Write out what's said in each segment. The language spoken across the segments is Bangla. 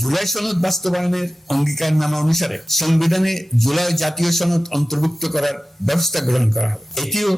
জুলাই সনদ বাস্তবায়নের অঙ্গীকারনামা অনুসারে সংবিধানে জুলাই জাতীয় সনদ অন্তর্ভুক্ত করার ব্যবস্থা গ্রহণ করা হবে। এটিও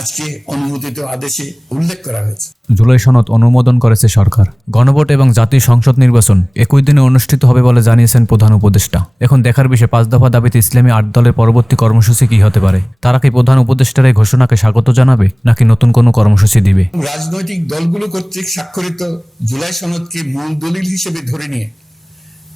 আজকে অনুমোদিত আদেশে উল্লেখ করা হয়েছে। জুলাই সনদ অনুমোদন করেছে সরকার। গণভোট এবং জাতীয় সংসদ নির্বাচন একই দিনে অনুষ্ঠিত হবে বলে জানিয়েছেন প্রধান উপদেষ্টা। এখন দেখার বিষয় পাঁচ দফা দাবিতে ইসলামী আট দলের পরবর্তী কর্মসূচি কি হতে পারে? তারা কি প্রধান উপদেষ্টার এই ঘোষণাকে স্বাগত জানাবে নাকি নতুন কোনো কর্মসূচি দিবে? রাজনৈতিক দলগুলো কর্তৃক স্বাক্ষরিত জুলাই সনদকে মূল দলিল হিসেবে ধরে নিয়ে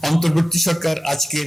অন্তর্বর্তী সরকার, আজকের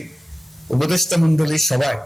উপদেষ্টা মন্ডলীর সভায়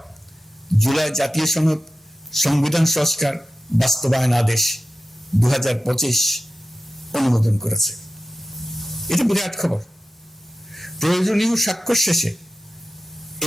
জুলাই জাতীয় সনদ সংবিধান সংস্কার বাস্তবায়ন আদেশ দুই হাজার পঁচিশ অনুমোদন করেছে। এটা বিরাট খবর। প্রয়োজনীয় স্বাক্ষর শেষে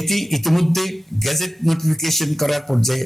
এটি ইতিমধ্যে গ্যাজেট নোটিফিকেশন করার পর্যায়ে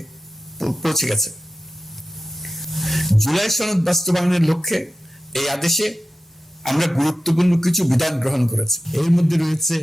পৌঁছে গেছে। জুলাই সনদ বাস্তবায়নের লক্ষ্যে এই আদেশে আমরা গুরুত্বপূর্ণ কিছু বিধান গ্রহণ করেছি। এর মধ্যে রয়েছে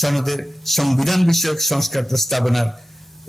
সনদের সংবিধান বিষয়ক সংস্কার প্রস্তাবনার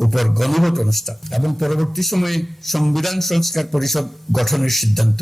উপর গণভোট অনুষ্ঠান এবং পরবর্তী সময়ে সংবিধান সংস্কার পরিষদ গঠনের সিদ্ধান্ত।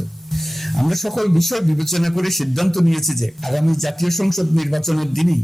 আমরা সকল বিষয় বিবেচনা করে সিদ্ধান্ত নিয়েছি যে আগামী জাতীয় সংসদ নির্বাচনের দিনই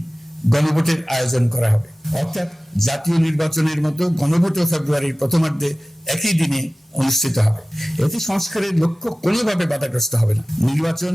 গণভোটের আয়োজন করা হবে। অর্থাৎ জাতীয় নির্বাচনের মতো গণভোটও ফেব্রুয়ারির প্রথমার্ধে একই দিনে অনুষ্ঠিত হবে। এতে সংস্কারের লক্ষ্য কোনোভাবে বাধাগ্রস্ত হবে না। নির্বাচন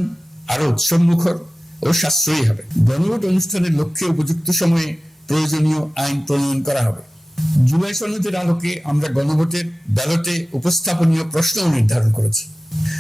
আরও উৎসবমুখর ও সাশ্রয়ী হবে। বনভোট অনুষ্ঠানের লক্ষ্যে উপযুক্ত সময়ে প্রয়োজনীয় আইন প্রণয়ন করা হবে। জুলাই সনদের আলোকে আমরা গণভোটের ব্যালটে উপস্থাপনীয় প্রশ্ন নির্ধারণ করেছি।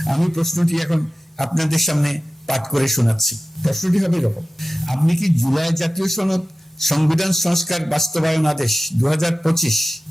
আমি প্রশ্নটি এখন আপনাদের সামনে পাঠ করে শোনাচ্ছি। প্রশ্নটি হবে এরকম, আপনি কি জুলাই জাতীয় সনদ সংবিধান সংস্কার বাস্তবায়ন আদেশ দু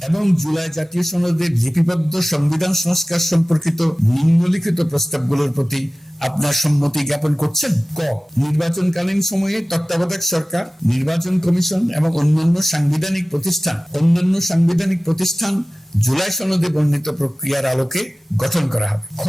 এবং জুলাই জাতীয় সনদের লিপিবদ্ধ সংবিধান সংস্কার সম্পর্কিত নিম্নলিখিত প্রস্তাবগুলোর প্রতি আপনার সম্মতি জ্ঞাপন করছেন ক। নির্বাচনকালীন সময়ে তত্ত্বাবধায়ক সরকার, নির্বাচন কমিশন এবং অন্যান্য সাংবিধানিক প্রতিষ্ঠান, অন্যান্য সাংবিধানিক প্রতিষ্ঠান জুলাই সনদে বর্ণিত প্রক্রিয়ার আলোকে গঠন করা হবে। খ।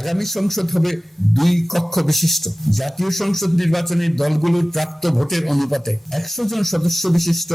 আগামী সংসদ হবে দুই কক্ষ বিশিষ্ট। জাতীয় সংসদ নির্বাচনের দলগুলোর প্রাপ্ত ভোটের অনুপাতে একশো জন সদস্য বিশিষ্ট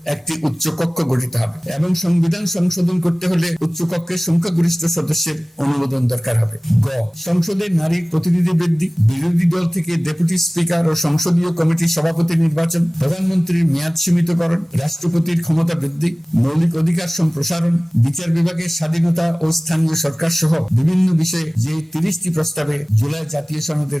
একটি উচ্চ কক্ষ গঠিত হবে এবং সংবিধান সংশোধন করতে হলে উচ্চ কক্ষের সংখ্যাগরিষ্ঠ সদস্যের অনুমোদন দরকার হবে। গ সংসদের নারীর প্রতিনিধি বৃদ্ধি, বিরোধী দল থেকে ডেপুটি স্পিকার ও সংসদীয় কমিটির সভাপতি নির্বাচন, প্রধানমন্ত্রীর মেয়াদ সীমিতকরণ, রাষ্ট্রপতির ক্ষমতা বৃদ্ধি, মৌলিক অধিকার সম্প্রসারণ, বিচার বিভাগের স্বাধীনতা ও স্থানীয় সরকার সহ বিভিন্ন বিষয়ে যে তিরিশটি প্রস্তাবে জুলাই জাতীয় সনদের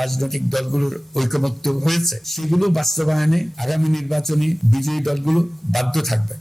রাজনৈতিক দলগুলোর ঐকমত্য হয়েছে। সেগুলো বাস্তবায়নে আগামী নির্বাচনে বিজয়ী দলগুলো বাধ্য থাকবে।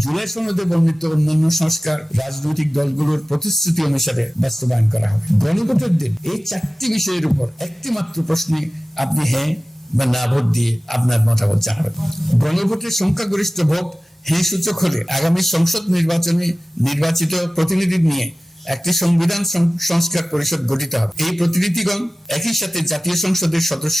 জুলাই সনদে বর্ণিত অন্যান্য সংস্কার রাজনৈতিক দলগুলোর প্রতিশ্রুতি অনুসারে বাস্তবায়ন করা হবে। গণভোটের দিন এই চারটি বিষয়ের উপর একটি মাত্র প্রশ্নে আপনি হ্যাঁ বা না ভোট দিয়ে আপনার মতামত জানাবেন। গণভোটের সংখ্যাগরিষ্ঠ ভোট হ্যাঁ সূচক হলে আগামী সংসদ নির্বাচনে নির্বাচিত প্রতিনিধি নিয়ে একটি সংবিধান সংস্কার পরিষদ গঠিত হবে। এই প্রতিনিধিগণ একই সাথে জাতীয় সংসদের সদস্য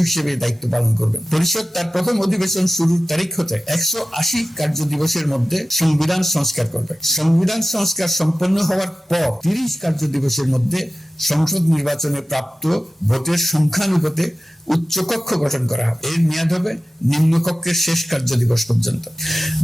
হিসেবে দায়িত্ব পালন করবেন। পরিষদ তার প্রথম অধিবেশন শুরুর তারিখ হতে একশো আশি কার্য দিবসের মধ্যে সংবিধান সংস্কার করবে। সংবিধান সংস্কার সম্পন্ন হওয়ার পর তিরিশ কার্য দিবসের মধ্যে সংসদ নির্বাচনে প্রাপ্ত ভোটের সংখ্যানুপাতে উচ্চকক্ষ গঠন করা হবে। এর মেয়াদ হবে নিম্নকক্ষের শেষ কার্য দিবস পর্যন্ত।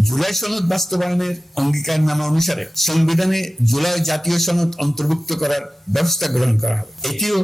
জুলাই সনদ বাস্তবায়নের অঙ্গীকার নামা অনুসারে সংবিধানে জুলাই জাতীয় সনদ অন্তর্ভুক্ত করার ব্যবস্থা গ্রহণ করা হবে। এটিও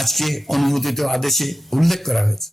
আজকে অনুমোদিত আদেশে উল্লেখ করা হয়েছে।